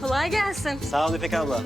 Kolay gelsin. Sağ ol İpek abla.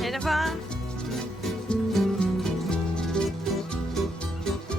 Merhaba.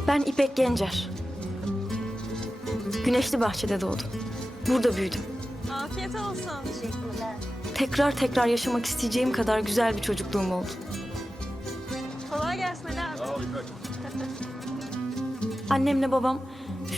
Ben İpek Gencer. Güneşli Bahçe'de doğdum. Burada büyüdüm. Afiyet olsun. Tekrar tekrar yaşamak isteyeceğim kadar güzel bir çocukluğum oldu. Kolay gelsin Ali abi. Annemle babam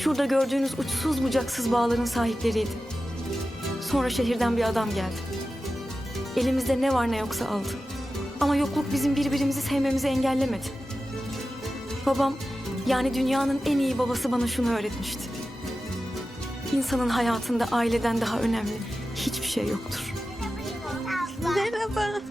şurada gördüğünüz uçsuz bucaksız bağların sahipleriydi. Sonra şehirden bir adam geldi. Elimizde ne var ne yoksa aldı. Ama yokluk bizim birbirimizi sevmemizi engellemedi. Babam yani dünyanın en iyi babası bana şunu öğretmişti. İnsanın hayatında aileden daha önemli hiçbir şey yoktur. Merhaba.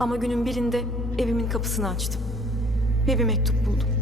Ama günün birinde evimin kapısını açtım. Ve bir mektup buldum.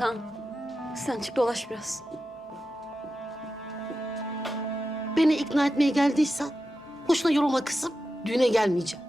Kan, sen çık dolaş biraz. Beni ikna etmeye geldiysen boşuna yorulma kızım. Düğüne gelmeyeceğim.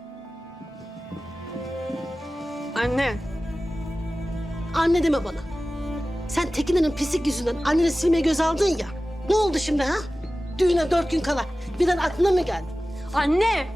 Anne. Anne deme bana. Sen Tekine'nin pislik yüzünden anneni silmeye göz aldın ya. Ne oldu şimdi ha? Düğüne dört gün kala birden aklına mı geldi? Anne.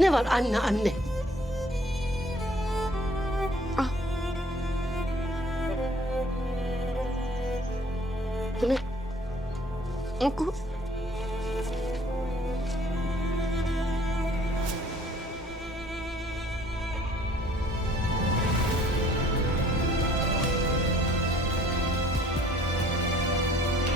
Ne var anne anne? Bu ne? Oku.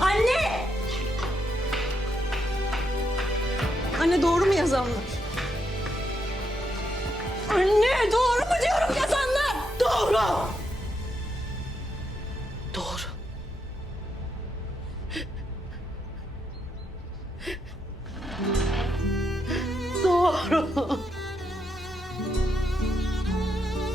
Anne! Anne doğru mu yazanlar?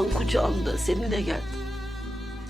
Baban kucağımda seninle geldi.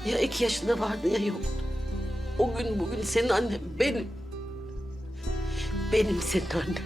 Ya iki yaşında vardı ya yoktu. O gün bugün senin annen benim. Benim senin annen.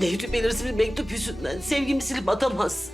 Nehri belirsiz bir mektup yüzünden sevgimi silip atamazsın.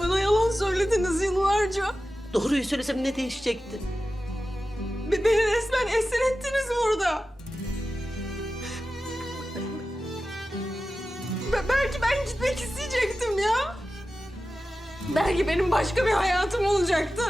Bana yalan söylediniz yıllarca. Doğruyu söylesem ne değişecekti? Be- Beni resmen esir ettiniz burada. Be- belki ben gitmek isteyecektim ya. Belki benim başka bir hayatım olacaktı.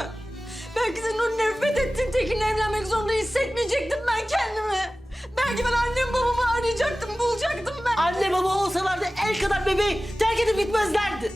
Belki senin o nefret ettiğin Tekin'le evlenmek zorunda hissetmeyecektim ben kendimi. Belki ben annem babamı arayacaktım, bulacaktım ben. Anne baba olsalardı el kadar bebeği terk edip gitmezlerdi.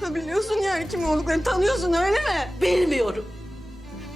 Ha, Biliyorsun yani kim olduklarını tanıyorsun öyle mi? Bilmiyorum.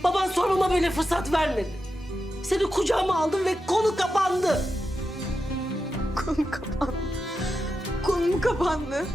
Baban sormama böyle fırsat vermedi. Seni kucağıma aldım ve konu kapandı. Konum kapandı. Konum kapandı.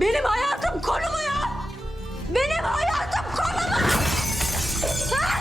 Benim hayatım konu mu ya? Benim hayatım konu mu? Ha?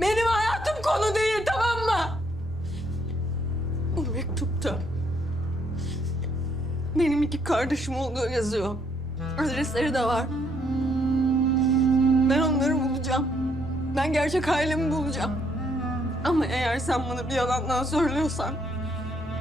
Benim hayatım konu değil tamam mı? Bu mektupta benim iki kardeşim olduğu yazıyor. Adresleri de var. Ben onları bulacağım. Ben gerçek ailemi bulacağım. Ama eğer sen bana bir yalandan söylüyorsan...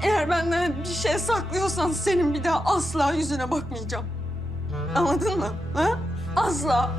Eğer benden bir şey saklıyorsan senin bir daha asla yüzüne bakmayacağım. Anladın mı? Ha? Asla.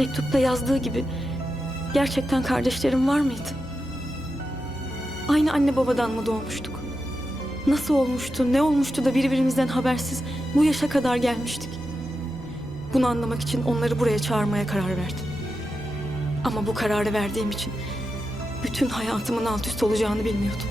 Mektupta yazdığı gibi gerçekten kardeşlerim var mıydı? Aynı anne babadan mı doğmuştuk? Nasıl olmuştu, ne olmuştu da birbirimizden habersiz bu yaşa kadar gelmiştik? Bunu anlamak için onları buraya çağırmaya karar verdim. Ama bu kararı verdiğim için bütün hayatımın alt üst olacağını bilmiyordum.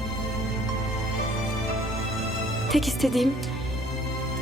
Tek istediğim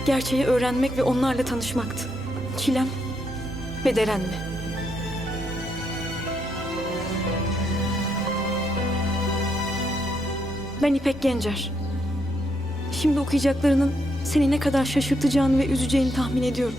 gerçeği öğrenmek ve onlarla tanışmaktı. Çilem ve Deren'le. Ben İpek Gencer. Şimdi okuyacaklarının seni ne kadar şaşırtacağını ve üzeceğini tahmin ediyorum.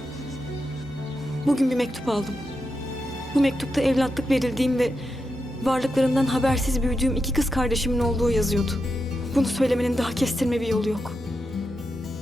Bugün bir mektup aldım. Bu mektupta evlatlık verildiğim ve varlıklarından habersiz büyüdüğüm iki kız kardeşimin olduğu yazıyordu. Bunu söylemenin daha kestirme bir yolu yok.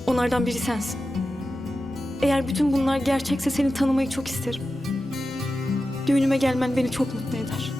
Onlardan biri sensin. Eğer bütün bunlar gerçekse seni tanımayı çok isterim. Düğünüme gelmen beni çok mutlu eder.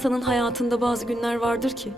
İnsanın hayatında bazı günler vardır ki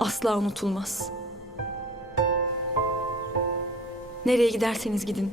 asla unutulmaz. Nereye giderseniz gidin,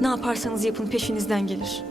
ne yaparsanız yapın peşinizden gelir.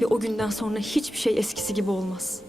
Ve o günden sonra hiçbir şey eskisi gibi olmaz.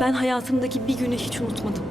Ben hayatımdaki bir günü hiç unutmadım.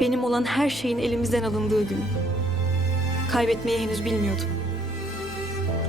Benim olan her şeyin elimizden alındığı gün. Kaybetmeyi henüz bilmiyordum.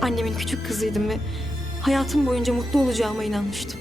Annemin küçük kızıydım ve hayatım boyunca mutlu olacağıma inanmıştım.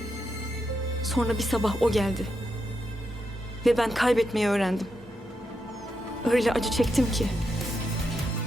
Sonra bir sabah o geldi. Ve ben kaybetmeyi öğrendim. Öyle acı çektim ki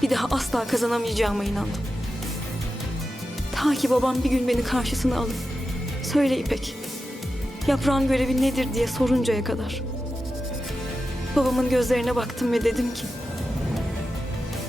bir daha asla kazanamayacağıma inandım. Ta ki babam bir gün beni karşısına alıp söyle İpek yaprağın görevi nedir diye soruncaya kadar. Babamın gözlerine baktım ve dedim ki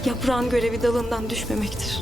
yaprağın görevi dalından düşmemektir.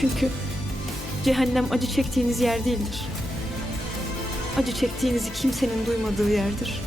Çünkü cehennem acı çektiğiniz yer değildir. Acı çektiğinizi kimsenin duymadığı yerdir.